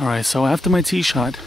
All right, so after my tee shot,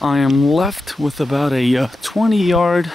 I am left with about a uh, 20 yard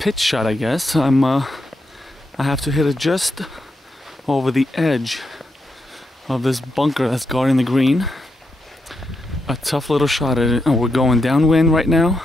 pitch shot, I guess. I'm, uh, I have to hit it just over the edge of this bunker that's guarding the green. A tough little shot at it. We're going downwind right now.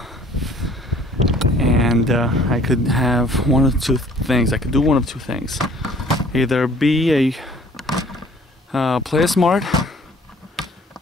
And uh, I could have one of two things. I could do one of two things. Either be a uh, play smart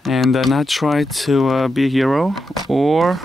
and uh, not try to uh, be a hero or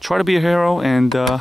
try to be a hero and uh,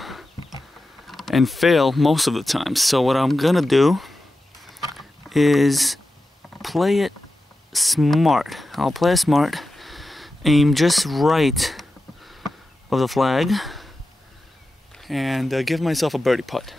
and fail most of the time. So what I'm gonna do is play it smart. I'll play it smart. Aim just right of the flag and uh, give myself a birdie putt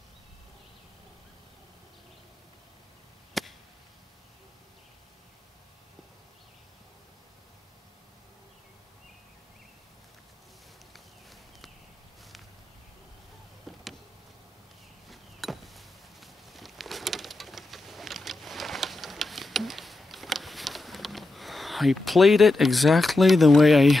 I played it exactly the way I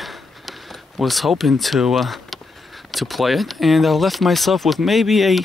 was hoping to uh, to play it, and I left myself with maybe a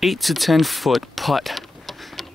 eight to ten foot putt.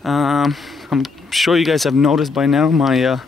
Um, I'm sure you guys have noticed by now my uh,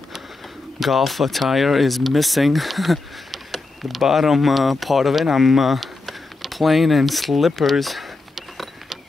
golf attire is missing the bottom uh, part of it. I'm uh, playing in slippers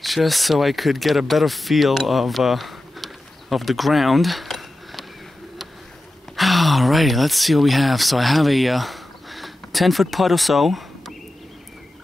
just so I could get a better feel of uh, of the ground. Alrighty, let's see what we have. So I have a uh, 10 foot putt or so.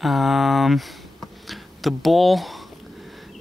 Um, the ball,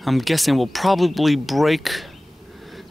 I'm guessing, will probably break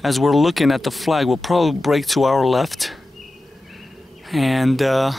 as we're looking at the flag, will probably break to our left. And uh,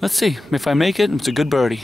let's see if I make it, it's a good birdie.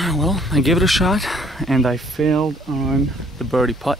Ah, well, I gave it a shot and I failed on the birdie putt,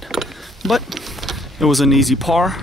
but it was an easy par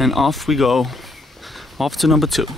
and off we go, off to number two.